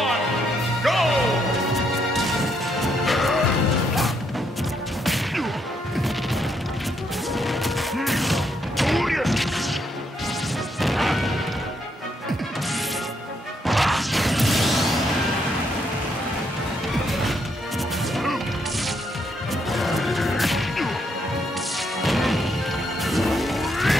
on.